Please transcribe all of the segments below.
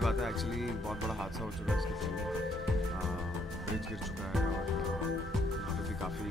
बात है एक्चुअली बहुत बड़ा हादसा हो चुका है इसके पहले। ब्रिज गिर चुका है और यहाँ पे भी काफ़ी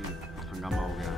हंगामा हो गया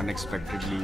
अनएक्सपेक्टेडली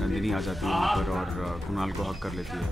नंदिनी आ जाती है यहाँ पर और कुणाल को हक कर लेती है।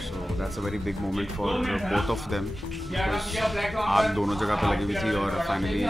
So that's a very big moment for both of them आग दोनों जगह पे लगी हुई थी और फाइनली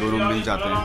दोनों मिल जाते हैं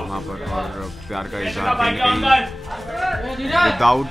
वहाँ पर और प्यार का इजहार विदाउट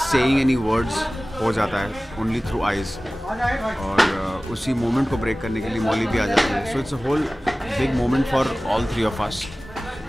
सेइंग एनी वर्ड्स हो जाता है ओनली थ्रू आइज़ और uh, उसी मोमेंट को ब्रेक करने के लिए मौली भी आ जाती है। So it's a whole big moment for all three of us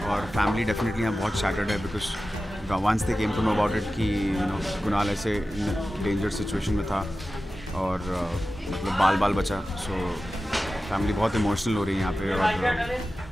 और फैमिली डेफिनेटली यहाँ बहुत शैटर्ड है because once they came to know about it कि यू नो कुणाल ऐसे डेंजर सिचुएशन में था और uh, मतलब बाल बाल बचा। सो फैमिली बहुत इमोशनल हो रही है यहाँ पे और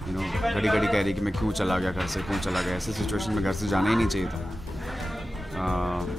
यू नो घड़ी घड़ी कह रही कि मैं क्यों चला गया घर से क्यों चला गया? ऐसे सिचुएशन में घर से जाना ही नहीं चाहिए था।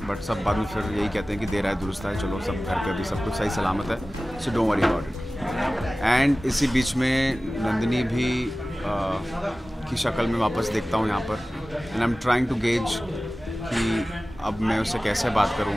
बट सब बाद में फिर यही कहते हैं कि देर आए दुरुस्त है चलो सब घर पे अभी सब कुछ सही सलामत है। So don't worry about it and इसी बीच में नंदिनी भी uh, की शक्ल में वापस देखता हूँ यहाँ पर। And I am trying to gauge कि अब मैं उससे कैसे बात करूँ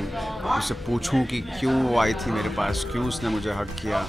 उससे पूछूँ कि क्यों वो आई थी मेरे पास क्यों उसने मुझे हक किया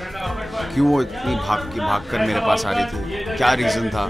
क्यों वो इतनी भाग की भाग कर मेरे पास आ रही थी क्या रीज़न था?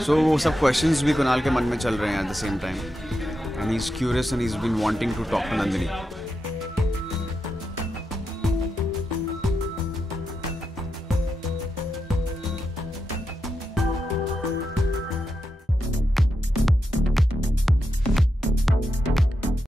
सो so, वो सब क्वेश्चंस भी कुणाल के मन में चल रहे हैं at the same time and he's curious and he's been wanting to talk to Nandini.